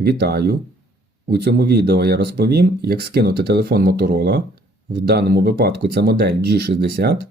Вітаю! У цьому відео я розповім, як скинути телефон Motorola, в даному випадку це модель G60,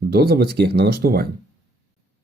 до заводських налаштувань.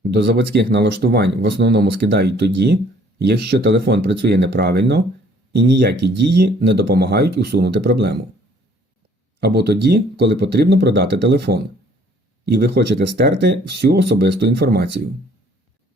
До заводських налаштувань в основному скидають тоді, якщо телефон працює неправильно і ніякі дії не допомагають усунути проблему. Або тоді, коли потрібно продати телефон, і ви хочете стерти всю особисту інформацію.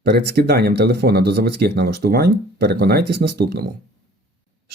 Перед скиданням телефона до заводських налаштувань переконайтесь наступному,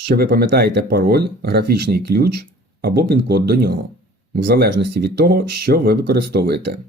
що ви пам'ятаєте пароль, графічний ключ або пін-код до нього, в залежності від того, що ви використовуєте,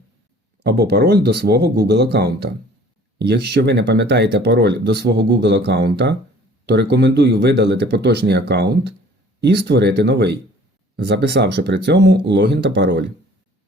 або пароль до свого Google аккаунта. Якщо ви не пам'ятаєте пароль до свого Google аккаунта, то рекомендую видалити поточний аккаунт і створити новий, записавши при цьому логін та пароль.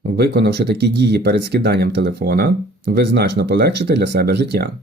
Виконавши такі дії перед скиданням телефона, ви значно полегшите для себе життя.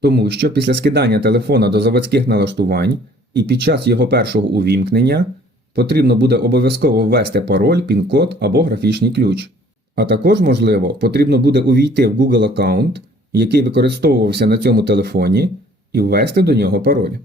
Тому що після скидання телефона до заводських налаштувань і під час його першого увімкнення потрібно буде обов'язково ввести пароль, пін-код або графічний ключ. А також, можливо, потрібно буде увійти в Google аккаунт, який використовувався на цьому телефоні, і ввести до нього пароль.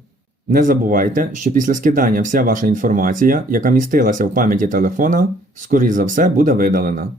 Не забувайте, що після скидання вся ваша інформація, яка містилася в пам'яті телефона, скоріш за все буде видалена.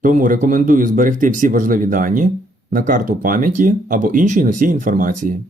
Тому рекомендую зберегти всі важливі дані на карту пам'яті або інший носій інформації.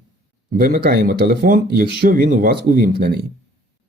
Вимикаємо телефон, якщо він у вас увімкнений.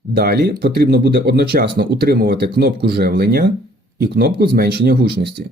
Далі потрібно буде одночасно утримувати кнопку живлення і кнопку зменшення гучності.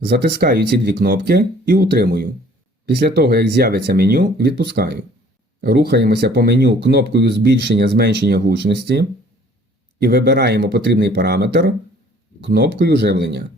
Затискаю ці дві кнопки і утримую. Після того, як з'явиться меню, відпускаю. Рухаємося по меню кнопкою збільшення зменшення гучності і вибираємо потрібний параметр кнопкою живлення.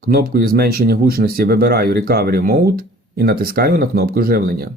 Кнопкою зменшення гучності вибираю Recovery Mode і натискаю на кнопку живлення.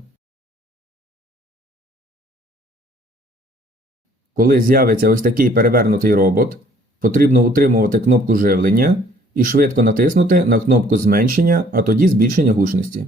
Коли з'явиться ось такий перевернутий робот, потрібно утримувати кнопку живлення і швидко натиснути на кнопку зменшення, а тоді збільшення гучності.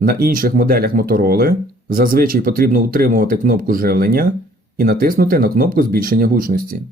На інших моделях Motorola зазвичай потрібно утримувати кнопку живлення і натиснути на кнопку збільшення гучності.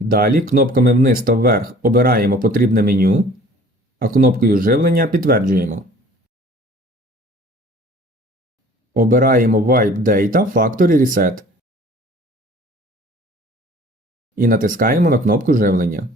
Далі кнопками вниз та вверх обираємо потрібне меню, а кнопкою живлення підтверджуємо. Обираємо Wipe Data Factory Reset і натискаємо на кнопку живлення.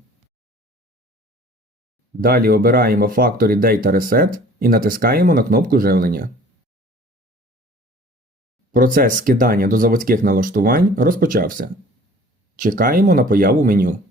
Далі обираємо Factory Data Reset і натискаємо на кнопку живлення. Процес скидання до заводських налаштувань розпочався. Чекаємо на появу меню.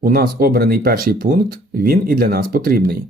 У нас обраний перший пункт, він і для нас потрібний.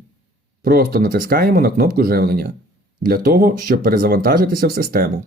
Просто натискаємо на кнопку живлення для того, щоб перезавантажитися в систему.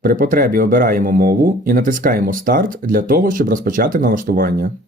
При потребі обираємо мову і натискаємо Старт для того, щоб розпочати налаштування.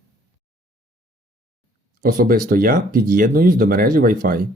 Особисто я під'єднуюсь до мережі Wi-Fi.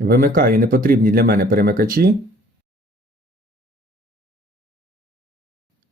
Вимикаю непотрібні для мене перемикачі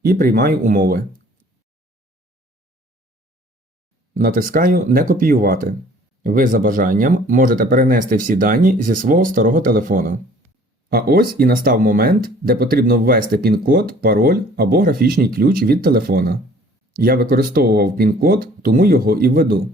і приймаю умови. Натискаю Не копіювати. Ви за бажанням можете перенести всі дані зі свого старого телефону. А ось і настав момент, де потрібно ввести пін-код, пароль або графічний ключ від телефона. Я використовував пін-код, тому його і введу.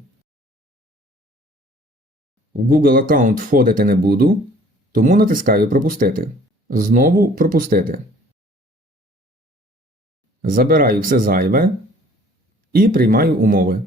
В Google аккаунт входити не буду, тому натискаю Пропустити. Знову Пропустити. Забираю все зайве і приймаю умови.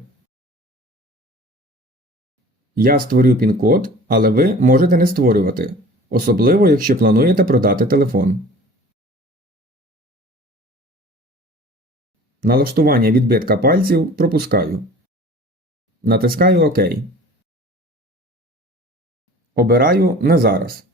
Я створю пін-код, але ви можете не створювати, особливо якщо плануєте продати телефон. Налаштування відбитка пальців пропускаю. Натискаю ОК. Обираю не зараз.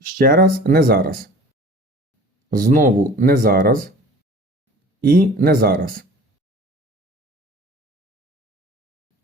Ще раз не зараз. Знову не зараз. І не зараз.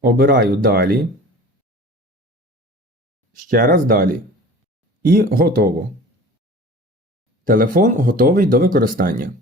Обираю далі. Ще раз далі. І готово. Телефон готовий до використання.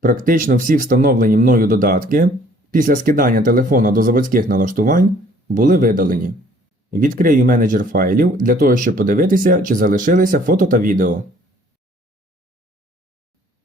Практично всі встановлені мною додатки після скидання телефона до заводських налаштувань були видалені. Відкрию менеджер файлів для того, щоб подивитися, чи залишилися фото та відео.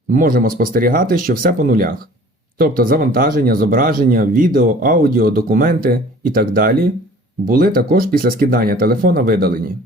Можемо спостерігати, що все по нулях. Тобто завантаження, зображення, відео, аудіо, документи і так далі були також після скидання телефона видалені.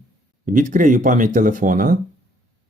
Відкрию пам'ять телефона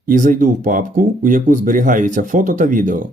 і зайду в папку, у яку зберігаються фото та відео.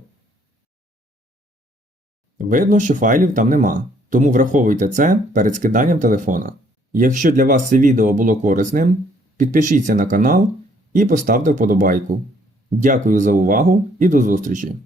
Видно, що файлів там нема, тому враховуйте це перед скиданням телефона. Якщо для вас це відео було корисним, підпишіться на канал і поставте вподобайку. Дякую за увагу і до зустрічі!